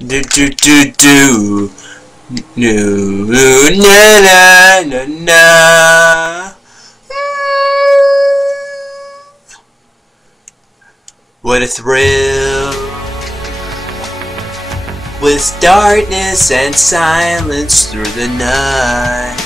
Do do do do. No, na na na na. What a thrill. With darkness and silence through the night.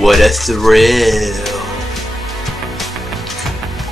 What a thrill.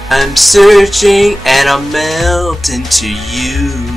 I'm searching and I'll melt into you.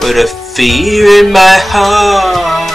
What a fear in my heart.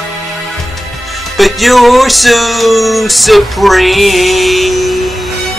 But you're so supreme.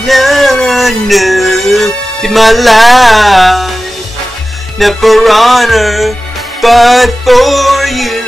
No, no, no. In my life. Not for honor, but for you.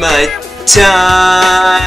My time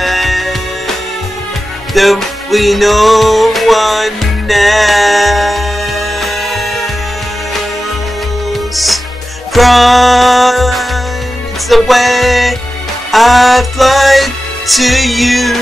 that we know one else. It's the way I fly to you.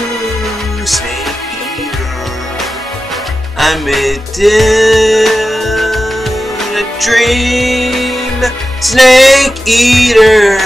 I'm a a dream, Snake Eater.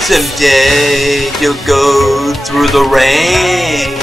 Someday you'll go through the rain.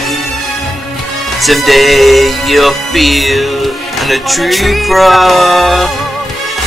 Someday you'll feel on a tree frog.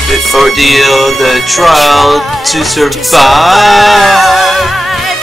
But ordeal the trial to survive.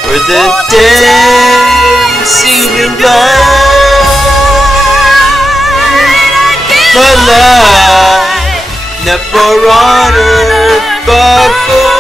For the day see new life. My life, not for honor, but for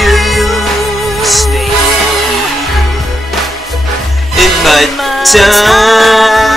you. In my time,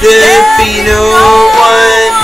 there be no one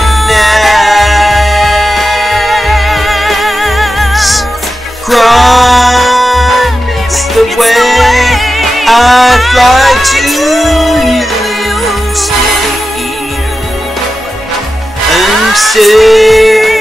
else. Crime, it's the way I fly to you. I'm still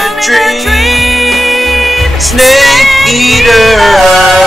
a dream, snake eater.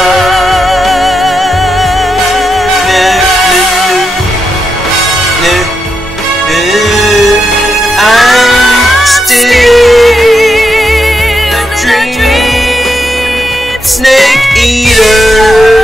eater.